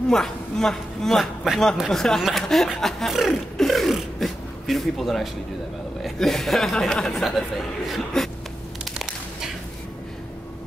Mwah, mwah, mwah, mwah. Peter people don't actually do that, by the way. That's not a thing.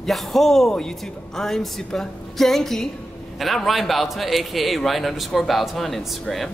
Yahoo, YouTube, I'm Super Yankee. And I'm Ryan Bauta, aka Ryan underscore Bauta on Instagram.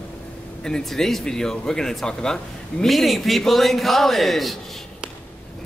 And in today's video, we're going to talk about Meeting people in college.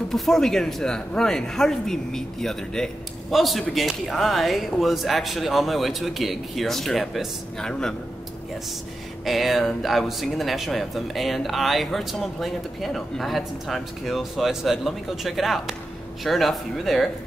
But before we get into that, Ryan, how did we meet the other day? Well, Supagenki, I was actually on my way to a gig here on true. campus. I remember. Yes. And I was singing the national anthem, and I heard someone playing at the piano. I mm-hmm. had some time to kill, so I said, let me go check it out. Sure enough, you were there.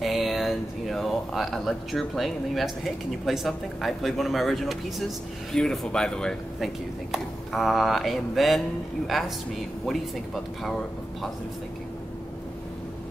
And, you know, I, I liked what you were playing, and then you asked me, hey, can you play something? I played one of my original pieces. Beautiful, by the way. Thank you, thank you. Uh, and then you asked me, what do you think about the power of positive thinking?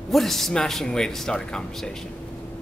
What a smashing way to start a conversation.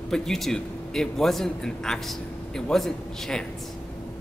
But YouTube, it wasn't an accident. It wasn't chance.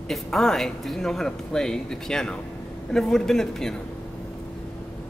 If I didn't know how to play the piano, I never would have been at the piano.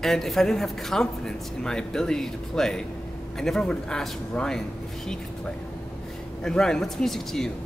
And if I didn't have confidence in my ability to play, I never would have asked Ryan if he could play. And Ryan, what's music to you?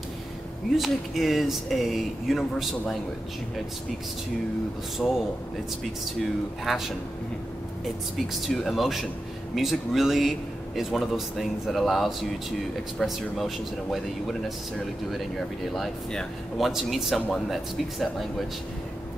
Music is a universal language. Mm-hmm. It speaks to the soul, it speaks to passion, mm-hmm. it speaks to emotion. Music really is one of those things that allows you to express your emotions in a way that you wouldn't necessarily do it in your everyday life. Yeah. And once you meet someone that speaks that language,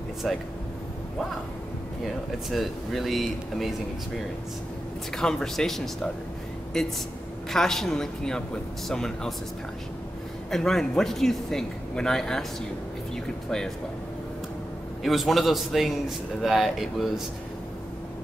it's like, wow. You know, it's a really amazing experience. It's a conversation starter. It's passion linking up with someone else's passion. And Ryan, what did you think when I asked you if you could play as well? It was one of those things that it was,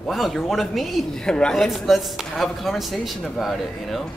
wow, you're one of me. Yeah, right. Let's let's have a conversation about it, you know,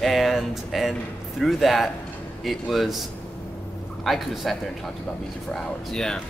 and and through that, it was, I could have sat there and talked about music for hours. Yeah.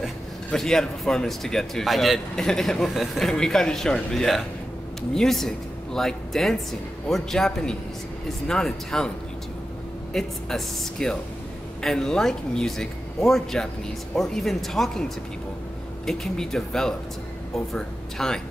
but he had a performance to get to. I did. we cut it short, but yeah. Yeah. Music, like dancing or Japanese, is not a talent, YouTube. It's a skill. And like music or Japanese or even talking to people, it can be developed over time.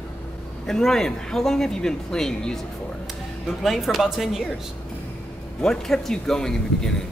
And Ryan, how long have you been playing music for? Been playing for about ten years. What kept you going in the beginning?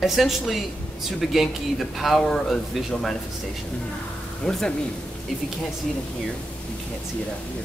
Essentially, Supagenki, the power of visual manifestation. Mm-hmm. What does that mean? If you can't see it in here, you can't see it out here.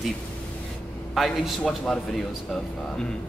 Deep. I used to watch a lot of videos of um,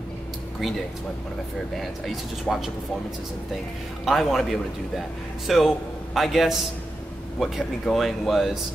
Green Day. It's one, one of my favorite bands. I used to just watch their performances and think, I want to be able to do that. So I guess what kept me going was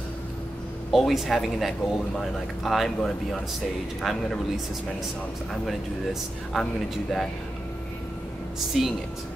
always having in that goal in mind, like I'm going to be on a stage. I'm going to release this many songs. I'm going to do this. I'm going to do that. Seeing it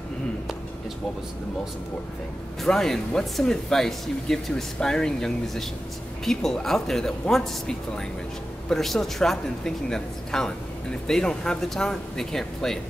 is what was the most important thing. Brian, what's some advice you would give to aspiring young musicians? People out there that want to speak the language, but are still trapped in thinking that it's a talent. And if they don't have the talent, they can't play it.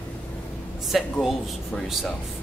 Set goals for yourself.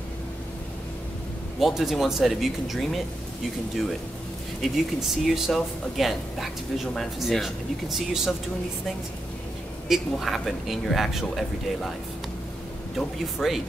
Walt Disney once said, if you can dream it, you can do it. If you can see yourself, again, back to visual manifestation, Yeah. if you can see yourself doing these things, it will happen in your actual everyday life. Don't be afraid.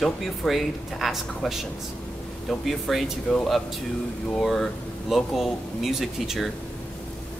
Don't be afraid to ask questions. Don't be afraid to go up to your local music teacher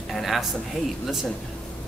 and ask them, hey, listen,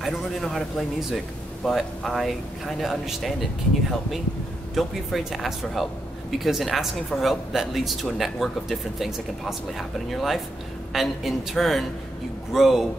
I don't really know how to play music, but I kind of understand it. Can you help me? Don't be afraid to ask for help. Because in asking for help, that leads to a network of different things that can possibly happen in your life. And in turn, you grow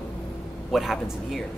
what happens in here.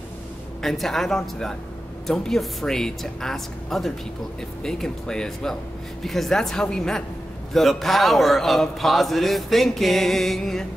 And to add on to that, don't be afraid to ask other people if they can play as well. Because that's how we met. The power of positive thinking.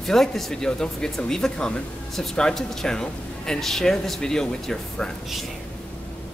If you like this video, don't forget to leave a comment, subscribe to the channel, and share this video with your friends. Share.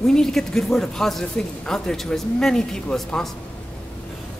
We need to get the good word of positive thinking out there to as many people as possible.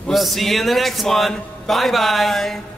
We'll see you in the next one. Bye bye.